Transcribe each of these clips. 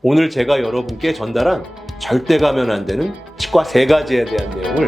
오늘 제가 여러분께 전달한 절대 가면 안 되는 치과 세 가지에 대한 내용을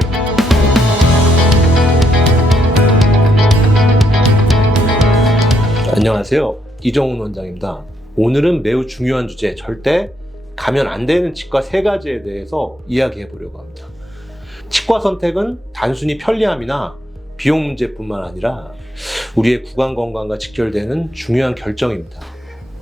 안녕하세요. 이정훈 원장입니다. 오늘은 매우 중요한 주제, 절대 가면 안 되는 치과 세 가지에 대해서 이야기해 보려고 합니다. 치과 선택은 단순히 편리함이나 비용 문제뿐만 아니라 우리의 구강 건강과 직결되는 중요한 결정입니다.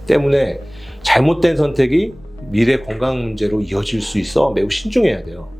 때문에 잘못된 선택이 미래 건강 문제로 이어질 수 있어 매우 신중해야 돼요.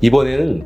이번에는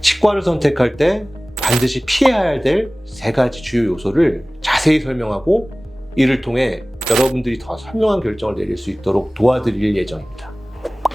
치과를 선택할 때 반드시 피해야 될 세 가지 주요 요소를 자세히 설명하고 이를 통해 여러분들이 더 선명한 결정을 내릴 수 있도록 도와드릴 예정입니다.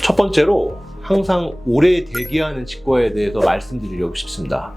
첫 번째로 항상 오래 대기하는 치과에 대해서 말씀드리려고 싶습니다.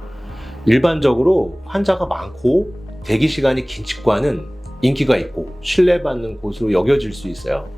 일반적으로 환자가 많고 대기 시간이 긴 치과는 인기가 있고 신뢰받는 곳으로 여겨질 수 있어요.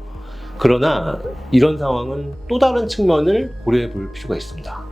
그러나 이런 상황은 또 다른 측면을 고려해 볼 필요가 있습니다.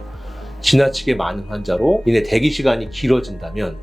지나치게 많은 환자로 인해 대기 시간이 길어진다면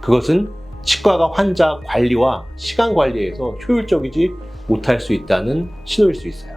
그것은 치과가 환자 관리와 시간 관리에서 효율적이지 못할 수 있다는 신호일 수 있어요.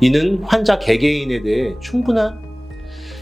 이는 환자 개개인에 대해 충분한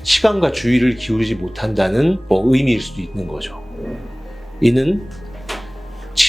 시간과 주의를 기울이지 못한다는 뭐 의미일 수도 있는 거죠. 이는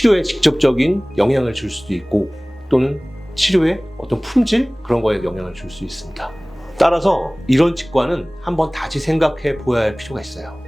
치료에 직접적인 영향을 줄 수도 있고 또는 치료의 어떤 품질 그런 거에 영향을 줄 수 있습니다. 따라서 이런 치과는 한번 다시 생각해 보아야 할 필요가 있어요.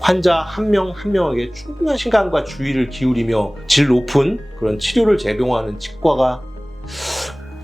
환자 한명한 명에게 충분한 시간과 주의를 기울이며 질 높은 그런 치료를 제공하는 치과가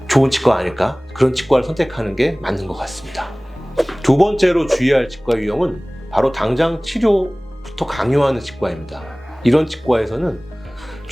좋은 치과 아닐까? 그런 치과를 선택하는 게 맞는 것 같습니다. 두 번째로 주의할 치과 유형은 바로 당장 치료부터 강요하는 치과입니다. 이런 치과에서는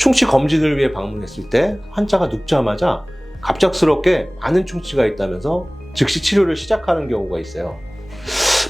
충치 검진을 위해 방문했을 때 환자가 눕자마자 갑작스럽게 많은 충치가 있다면서 즉시 치료를 시작하는 경우가 있어요.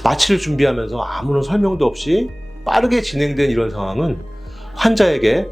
마취를 준비하면서 아무런 설명도 없이 빠르게 진행된 이런 상황은 환자에게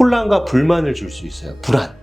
혼란과 불만을 줄 수 있어요. 불안.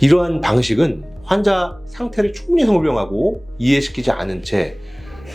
이러한 방식은 환자 상태를 충분히 설명하고 이해시키지 않은 채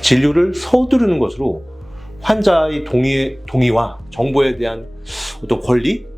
진료를 서두르는 것으로 환자의 동의, 동의와 정보에 대한 어떤 권리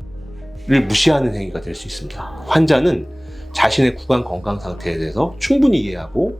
를 무시하는 행위가 될 수 있습니다. 환자는 자신의 구강 건강 상태에 대해서 충분히 이해하고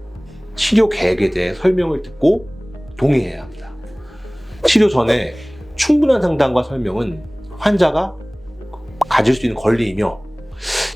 치료 계획에 대해 설명을 듣고 동의해야 합니다. 치료 전에 충분한 상담과 설명은 환자가 가질 수 있는 권리이며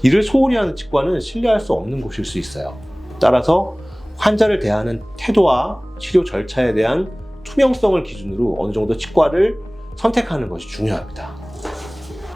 이를 소홀히 하는 치과는 신뢰할 수 없는 곳일 수 있어요. 따라서 환자를 대하는 태도와 치료 절차에 대한 투명성을 기준으로 어느 정도 치과를 선택하는 것이 중요합니다.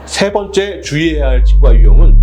세 번째 주의해야 할 치과 유형은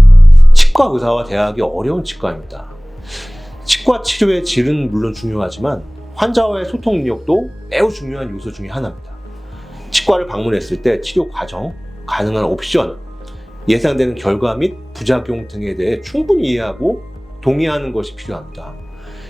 치과 의사와 대하기 어려운 치과입니다. 치과 치료의 질은 물론 중요하지만 환자와의 소통 능력도 매우 중요한 요소 중의 하나입니다. 치과를 방문했을 때 치료 과정, 가능한 옵션, 예상되는 결과 및 부작용 등에 대해 충분히 이해하고 동의하는 것이 필요합니다.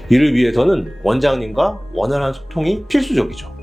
이를 위해서는 원장님과 원활한 소통이 필수적이죠.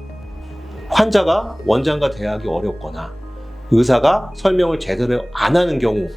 환자가 원장과 대하기 어렵거나 의사가 설명을 제대로 안 하는 경우,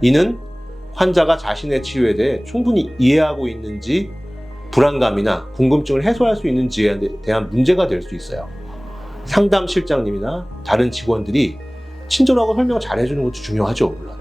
이는 환자가 자신의 치료에 대해 충분히 이해하고 있는지 불안감이나 궁금증을 해소할 수 있는지에 대한 문제가 될 수 있어요. 상담 실장님이나 다른 직원들이 친절하고 설명 잘 해주는 것도 중요하죠, 물론.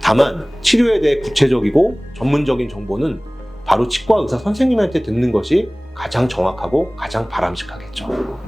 다만, 치료에 대해 구체적이고 전문적인 정보는 바로 치과 의사 선생님한테 듣는 것이 가장 정확하고 가장 바람직하겠죠.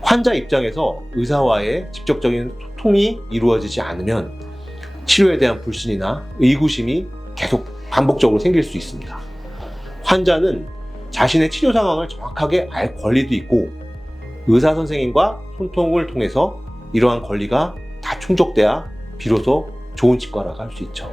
환자 입장에서 의사와의 직접적인 소통이 이루어지지 않으면 치료에 대한 불신이나 의구심이 계속 반복적으로 생길 수 있습니다. 환자는 자신의 치료 상황을 정확하게 알 권리도 있고 의사 선생님과 소통을 통해서 이러한 권리가 다 충족돼야 비로소 좋은 치과라고 할 수 있죠.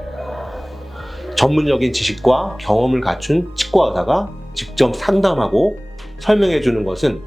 전문적인 지식과 경험을 갖춘 치과 의사가 직접 상담하고 설명해 주는 것은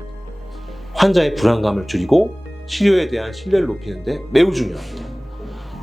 환자의 불안감을 줄이고 치료에 대한 신뢰를 높이는데 매우 중요합니다.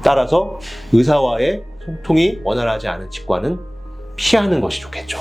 따라서 의사와의 소통이 원활하지 않은 치과는 피하는 것이 좋겠죠.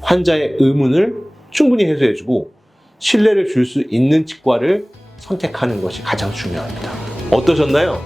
환자의 의문을 충분히 해소해주고 신뢰를 줄 수 있는 치과를 선택하는 것이 가장 중요합니다. 어떠셨나요?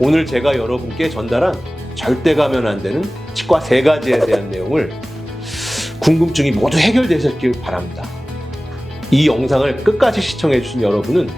오늘 제가 여러분께 전달한 절대 가면 안 되는 치과 세 가지에 대한 내용을 궁금증이 모두 해결되셨길 바랍니다. 이 영상을 끝까지 시청해 주신 여러분은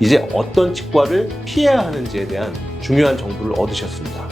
이제 어떤 치과를 피해야 하는지에 대한 중요한 정보를 얻으셨습니다.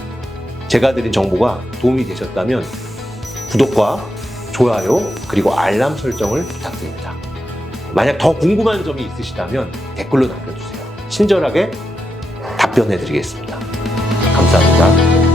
제가 드린 정보가 도움이 되셨다면 구독과 좋아요 그리고 알람 설정을 부탁드립니다. 만약 더 궁금한 점이 있으시다면 댓글로 남겨주세요. 친절하게 답변해 드리겠습니다. 감사합니다.